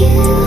you.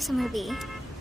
Somewhere to be.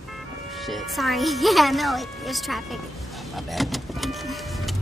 Oh, shit. Sorry. Yeah, no, it, there's traffic. Oh, my bad. Thank you.